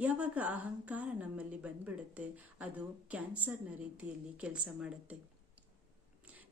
ಯಾವಾಗ ಅಹಂಕಾರ ನಮ್ಮಲ್ಲಿ ಬಂದ್ಬಿಡುತ್ತೆ, ಅದು ಕ್ಯಾನ್ಸರ್ನ ರೀತಿಯಲ್ಲಿ ಕೆಲಸ ಮಾಡುತ್ತೆ.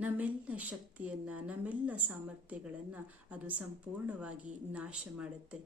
ನಮ್ಮೆಲ್ಲ ಶಕ್ತಿಯನ್ನು, ನಮ್ಮೆಲ್ಲ ಸಾಮರ್ಥ್ಯಗಳನ್ನು ಅದು ಸಂಪೂರ್ಣವಾಗಿ ನಾಶ ಮಾಡುತ್ತೆ.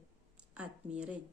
ಆತ್ಮೀಯರೇ,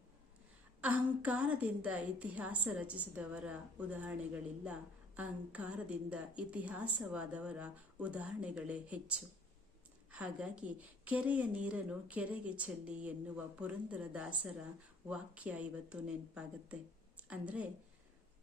ಅಹಂಕಾರದಿಂದ ಇತಿಹಾಸ ರಚಿಸಿದವರ ಉದಾಹರಣೆಗಳಿಲ್ಲ. ಅಹಂಕಾರದಿಂದ ಇತಿಹಾಸವಾದವರ ಉದಾಹರಣೆಗಳೇ ಹೆಚ್ಚು. ಹಾಗಾಗಿ ಕೆರೆಯ ನೀರನ್ನು ಕೆರೆಗೆ ಚೆಲ್ಲಿ ಎನ್ನುವ ಪುರಂದರ ದಾಸರ ವಾಕ್ಯ ಇವತ್ತು ನೆನಪಾಗುತ್ತೆ. ಅಂದರೆ,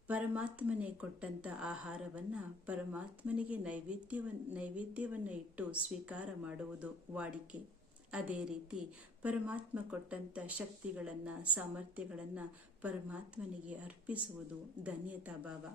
ಪರಮಾತ್ಮನೇ ಕೊಟ್ಟಂತ ಆಹಾರವನ್ನ ಪರಮಾತ್ಮನಿಗೆ ನೈವೇದ್ಯವನ್ನು ನೈವೇದ್ಯವನ್ನು ಇಟ್ಟು ಸ್ವೀಕಾರ ಮಾಡುವುದು ವಾಡಿಕೆ. ಅದೇ ರೀತಿ ಪರಮಾತ್ಮ ಕೊಟ್ಟಂತ ಶಕ್ತಿಗಳನ್ನು, ಸಾಮರ್ಥ್ಯಗಳನ್ನು ಪರಮಾತ್ಮನಿಗೆ ಅರ್ಪಿಸುವುದು ಧನ್ಯತಾ ಭಾವ.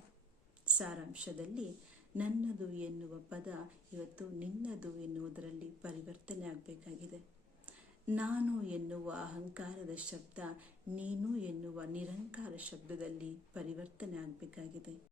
ಸಾರಾಂಶದಲ್ಲಿ ನನ್ನದು ಎನ್ನುವ ಪದ ಇವತ್ತು ನಿನ್ನದು ಎನ್ನುವುದರಲ್ಲಿ ಪರಿವರ್ತನೆ ಆಗಬೇಕಾಗಿದೆ. ನಾನು ಎನ್ನುವ ಅಹಂಕಾರದ ಶಬ್ದ, ನೀನು ಎನ್ನುವ ನಿರಂಕಾರ ಶಬ್ದದಲ್ಲಿ ಪರಿವರ್ತನೆ ಆಗಬೇಕಾಗಿದೆ.